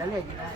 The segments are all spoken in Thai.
จะเรียกอยู่ได้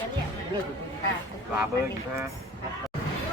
จะเรียกเรียกอยู่ตรงนี้ค่ะลาเบอร์อยู่นะ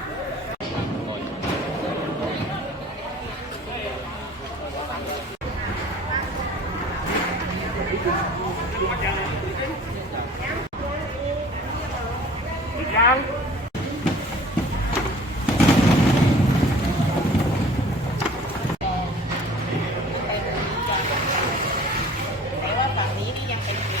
แต่ว่าฝั่งนี้นี่ยังเป็นฟรี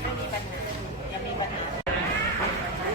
ไม่มีปัญหายังมีปัญหา อ่า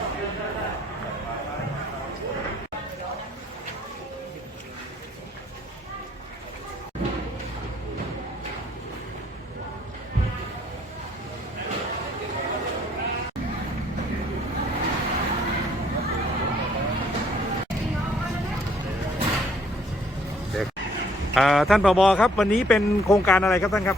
ท่านผบครับวันนี้เป็นโครงการอะไรครับท่านครับ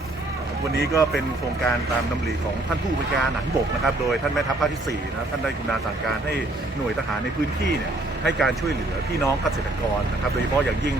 วันนี้ก็เป็นโครงการตามดำริของท่านผู้บัญชาการทหารบกนะครับโดยท่านแม่ทัพภาคที่4นะครับท่านได้กรุณาสั่งการให้หน่วยทหารในพื้นที่เนี่ยให้การช่วยเหลือพี่น้องเกษตรกรนะครับโดยเฉพาะอย่างยิ่ง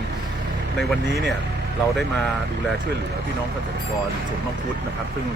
ในวันนี้เนี่ยเราได้มาดูแลช่วยเหลือพี่น้องเกษตรกรสวนมังคุดนะครับ ซึ่ง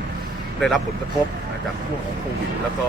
ได้รับผลกระทบจากช่วงของโควิดแล้วก็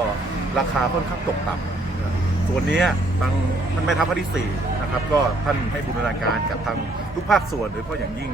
ราคาค่อนข้างตกต่ำนะ ส่วนนี้ทางท่านแม่ทัพภาคที่ 4 นะครับ ก็ท่านให้บูรณาการกับทางทุกภาคส่วนโดยเฉพาะอย่างยิ่ง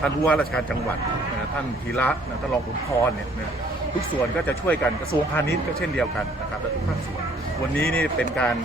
ท่านผู้ว่าราชการจังหวัดนะท่านธีระนะท่านรองขุนพรเนี่ยนะทุกส่วนก็จะช่วยกันกระทรวงพาณิชย์ก็เช่นเดียวกันนะครับและทุกภาคส่วน วันนี้นี่เป็นการ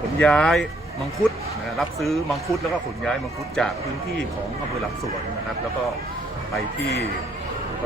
ขนย้ายมังคุดนะรับซื้อมังคุดแล้วก็ขนย้ายมังคุดจากพื้นที่ของอำเภอหลังสวนนะครับ แล้วก็ไปที่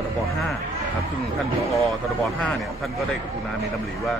ตบ5นะครับซึ่งท่านผอตบ5เนี่ยท่านก็ได้กรุณามีดำริว่า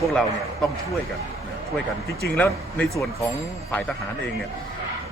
พวกเราเนี่ยต้องช่วยกันนะช่วยกัน จริง ๆ แล้วในส่วนของฝ่ายทหารเองเนี่ย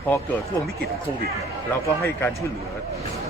พอเกิดช่วงวิกฤตของโควิดเนี่ยเราก็ให้การช่วยเหลือ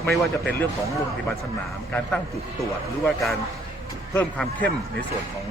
ไม่ว่าจะเป็นเรื่องของโรงพยาบาลสนาม การตั้งจุดตรวจหรือว่าการเพิ่มความเข้มในส่วนของ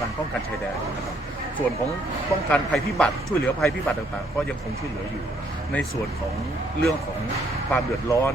การป้องกันชายแดนนะครับส่วนของป้องกันภัยพิบัติช่วยเหลือภัยพิบัติต่างๆ ก็ยังคงช่วยเหลืออยู่ ในส่วนของเรื่องของความเดือดร้อน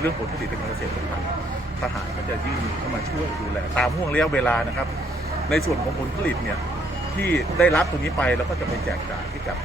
เรื่องผลผลิตทางการเกษตรต่างๆ ทหารก็จะยื่นเข้ามาช่วยดูแลตามห่วงระยะเวลานะครับ ในส่วนของผลผลิตเนี่ยที่ได้รับตรงนี้ไปเราก็จะไปแจกจ่ายให้กับ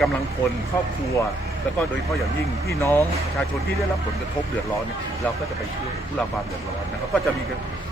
กำลังพลครอบครัว แล้วก็โดยเฉพาะอย่างยิ่งพี่น้องประชาชนที่ได้รับผลกระทบเดือดร้อนเนี่ยเราก็จะไปช่วยผู้รับความเดือดร้อนนะครับก็จะมี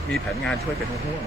มีแผนงานช่วยเป็นห่วง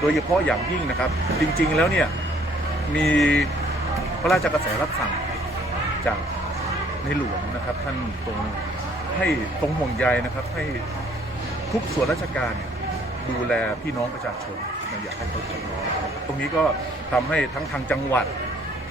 โดยเฉพาะอย่างยิ่งนะครับ จริงๆแล้วเนี่ยมีพระราชกระแสรับสั่งจากในหลวงนะครับ ท่านตรงให้ตรงห่วงใยนะครับให้ ทุกส่วนราชการดูแลพี่น้องประชาชนนะอยากให้เขาเดือดร้อนตรงนี้ก็ทำให้ทั้งทางจังหวัด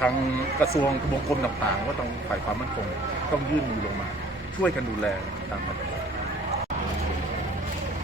ทางกระทรวงทบวงกรมต่างๆ ก็ต้องฝ่ายความมั่นคงต้องยื่นมือลงมา ช่วยกันดูแลตามมาตรการ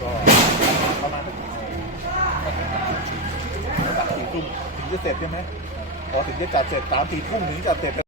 ก็ประมาณสักกี่โมงสามสี่ทุ่มถึงจะเสร็จใช่ไหมพอถึงจะจัดเสร็จสามสี่ทุ่มถึงจะเสร็จ